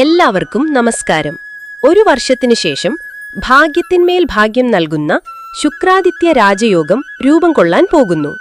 എല്ലാവർക്കും നമസ്കാരം. ഒരു വർഷത്തിനു ശേഷം ഭാഗ്യത്തിന്മേൽ ഭാഗ്യം നൽകുന്ന ശുക്രാദിത്യ രാജയോഗം രൂപം കൊള്ളാൻ പോകുന്നു.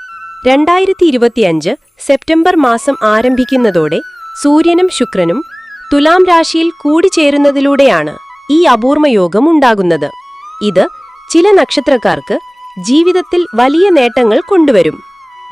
രണ്ടായിരത്തി ഇരുപത്തിയഞ്ച് സെപ്റ്റംബർ മാസം ആരംഭിക്കുന്നതോടെ സൂര്യനും ശുക്രനും തുലാം രാശിയിൽ കൂടിച്ചേരുന്നതിലൂടെയാണ് ഈ അപൂർവ യോഗം ഉണ്ടാകുന്നത്. ഇത് ചില നക്ഷത്രക്കാർക്ക് ജീവിതത്തിൽ വലിയ നേട്ടങ്ങൾ കൊണ്ടുവരും.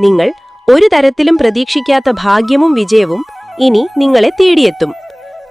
നിങ്ങൾ ഒരു തരത്തിലും പ്രതീക്ഷിക്കാത്ത ഭാഗ്യവും വിജയവും ഇനി നിങ്ങളെ തേടിയെത്തും.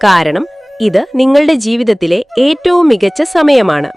കാരണം ഇത് നിങ്ങളുടെ ജീവിതത്തിലെ ഏറ്റവും മികച്ച സമയമാണ്.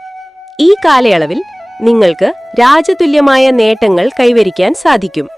ഈ കാലയളവിൽ നിങ്ങൾക്ക് രാജതുല്യമായ നേട്ടങ്ങൾ കൈവരിക്കാൻ സാധിക്കും.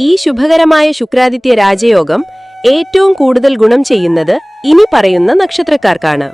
ഈ ശുഭകരമായ ശുക്രാദിത്യ രാജയോഗം ഏറ്റവും കൂടുതൽ ഗുണം ചെയ്യുന്നത് ഇനി പറയുന്ന നക്ഷത്രക്കാർക്കാണ്.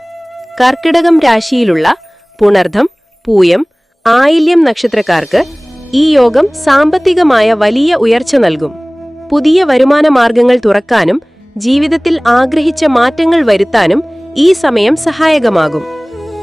കർക്കിടകം രാശിയിലുള്ള പുണർധം പൂയം ആയില്യം നക്ഷത്രക്കാർക്ക് ഈ യോഗം സാമ്പത്തികമായ വലിയ ഉയർച്ച നൽകും. പുതിയ വരുമാന മാർഗങ്ങൾ തുറക്കാനും ജീവിതത്തിൽ ആഗ്രഹിച്ച മാറ്റങ്ങൾ വരുത്താനും ഈ സമയം സഹായകമാകും.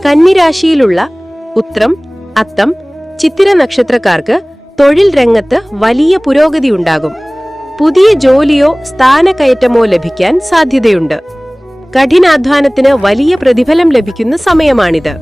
കന്നിരാശിയിലുള്ള ഉത്രം അത്തം ചിത്തിര നക്ഷത്രക്കാർക്ക് തൊഴിൽ രംഗത്ത് വലിയ പുരോഗതി ഉണ്ടാകും. പുതിയ ജോലിയോ സ്ഥാനക്കയറ്റമോ ലഭിക്കാൻ സാധ്യതയുണ്ട്. കഠിനാധ്വാനത്തിന് വലിയ പ്രതിഫലം ലഭിക്കുന്ന സമയമാണിത്.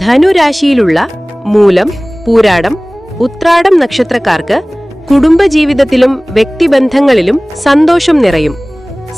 ധനുരാശിയിലുള്ള മൂലം പൂരാടം ഉത്രാടം നക്ഷത്രക്കാർക്ക് കുടുംബജീവിതത്തിലും വ്യക്തിബന്ധങ്ങളിലും സന്തോഷം നിറയും.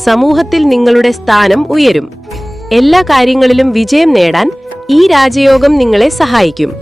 സമൂഹത്തിൽ നിങ്ങളുടെ സ്ഥാനം ഉയരും. എല്ലാ കാര്യങ്ങളിലും വിജയം നേടാൻ ഈ രാജയോഗം നിങ്ങളെ സഹായിക്കും.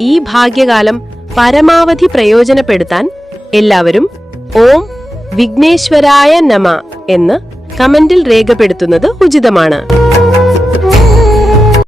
ഈ ഭാഗ്യകാലം പരമാവധി പ്രയോജനപ്പെടുത്താൻ എല്ലാവരും ഓം വിഘ്നേശ്വരായ നമ എന്ന് കമന്റിൽ രേഖപ്പെടുത്തുന്നത് ഉചിതമാണ്.